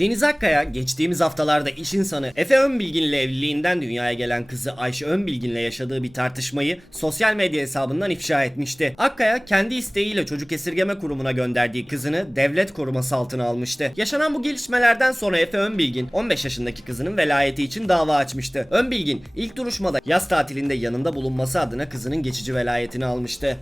Deniz Akkaya geçtiğimiz haftalarda iş insanı Efe Önbilgin'le evliliğinden dünyaya gelen kızı Ayşe Önbilgin'le yaşadığı bir tartışmayı sosyal medya hesabından ifşa etmişti. Akkaya kendi isteğiyle çocuk esirgeme kurumuna gönderdiği kızını devlet koruması altına almıştı. Yaşanan bu gelişmelerden sonra Efe Önbilgin 15 yaşındaki kızının velayeti için dava açmıştı. Önbilgin ilk duruşmada yaz tatilinde yanında bulunması adına kızının geçici velayetini almıştı.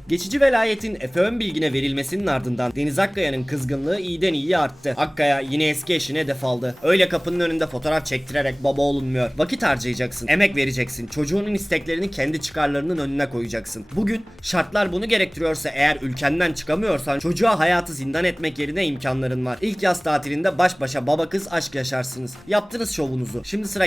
Geçici velayetin Efe Önbilgin'e verilmesinin ardından Deniz Akkaya'nın kızgınlığı iyiden iyiye arttı. Akkaya yine eski eşine hedef aldı. Öyle kapının önünde fotoğraf çektirerek baba olunmuyor. Vakit harcayacaksın, emek vereceksin. Çocuğunun isteklerini kendi çıkarlarının önüne koyacaksın. Bugün şartlar bunu gerektiriyorsa eğer ülkenden çıkamıyorsan çocuğa hayatı zindan etmek yerine imkanların var. İlk yaz tatilinde baş başa baba kız aşk yaşarsınız. Yaptınız şovunuzu. Şimdi sıra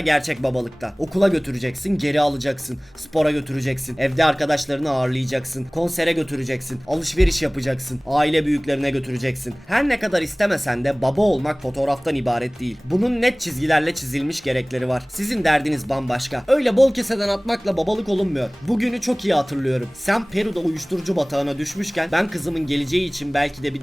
gerçek babalıkta. Okula götüreceksin, geri alacaksın. Spora götüreceksin. Evde arkadaşlarını ağırlayacaksın. Konsere götüreceksin. Alışveriş yapacaksın. Aile büyüklerine götüreceksin. Her ne kadar istemesen de baba olmak fotoğraftan ibaret değil. Bunun net çizgilerle çizilmiş gerekleri var. Sizin derdiniz bambaşka. Öyle bol keseden atmakla babalık olunmuyor. Bugünü çok iyi hatırlıyorum. Sen Peru'da uyuşturucu batağına düşmüşken ben kızımın geleceği için belki de bir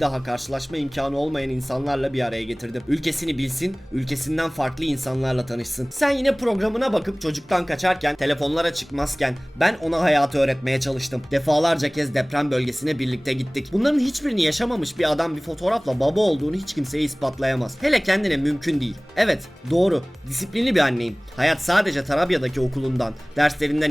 daha karşılaşma imkanı olmayan insanlarla bir araya getirdim. Ülkesini bilsin, ülkesinden farklı insanlarla tanışsın. Sen yine programına bakıp çocuktan kaçarken, telefonlara çıkmazken ben ona hayatı öğretmeye çalıştım. Defalarca kez deprem bölgesine birlikte gittik. Bunların hiçbirini yaşamamış bir adam bir fotoğrafla baba olduğunu hiç kimseye ispatlayamaz. Hele kendine mümkün değil. Evet, doğru. Disiplinli bir anneyim. Hayat sadece Tarabya'daki okulundan, derslerinden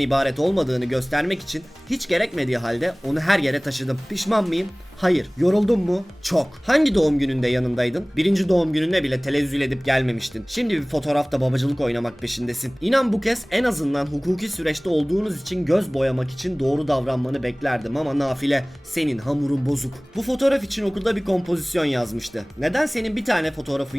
ibaret olmadığını göstermek için hiç gerekmediği halde onu her yere taşıdım. Pişman mıyım? Hayır. Yoruldun mu? Çok. Hangi doğum gününde yanındaydın? Birinci doğum gününe bile televizyül edip gelmemiştin. Şimdi bir fotoğrafta babacılık oynamak peşindesin. İnan bu kez en azından hukuki süreçte olduğunuz için göz boyamak için doğru davranmanı beklerdim ama nafile. Senin hamurun bozuk. Bu fotoğraf için okulda bir kompozisyon yazmıştı. Neden senin bir tane fotoğrafın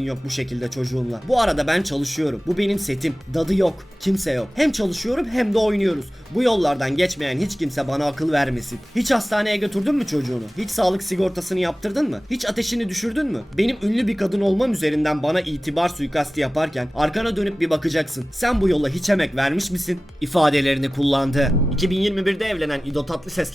yok bu şekilde çocuğunla? Bu arada ben çalışıyorum. Bu benim setim. Dadı yok. Kimse yok. Hem çalışıyorum hem de oynuyoruz. Bu yollardan geçmeyen hiç kimse bana akıl vermesin. Hiç hastaneye götürdün mü çocuğunu? Hiç sağlık sigortasını yaptırdın mı? Hiç ateşini düşürdün mü? Benim ünlü bir kadın olmam üzerinden bana itibar suikasti yaparken arkana dönüp bir bakacaksın. Sen bu yola hiç emek vermiş misin? İfadelerini kullandı. 2021'de evlenen İdo Tatlıses'le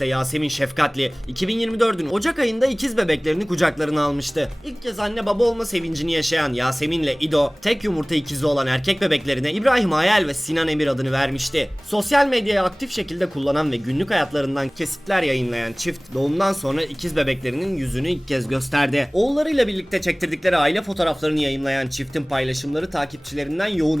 Yasemin Şefkatli 2024'ün Ocak ayında ikiz bebeklerini kucaklarına almıştı. İlk kez anne baba olma sevincini yaşayan Yasemin'le İdo tek yumurta ikizi olan erkek bebeklerine İbrahim Hayal ve Sinan Emir adını vermişti. Sosyal medyayı aktif şekilde kullanan ve günlük hayatlarından kesitler yayınlayan çift doğumdan sonra ikiz bebeklerinin yüzünü ilk kez gösterdi. Oğullarıyla birlikte çektirdikleri aile fotoğraflarını yayınlayan çiftin paylaşımları takipçilerinden yoğun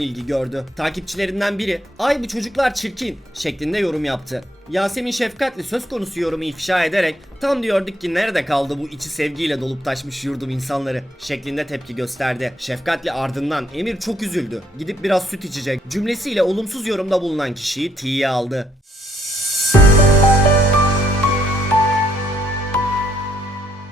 ilgi gördü. Takipçilerinden biri "Ay bu çocuklar çirkin" şeklinde yorum yaptı. Yasemin Şefkatli söz konusu yorumu ifşa ederek tam diyorduk ki nerede kaldı bu içi sevgiyle dolup taşmış yurdum insanları şeklinde tepki gösterdi. Şefkatli ardından Emir çok üzüldü. Gidip biraz süt içecek cümlesiyle olumsuz yorumda bulunan kişiyi tiye aldı.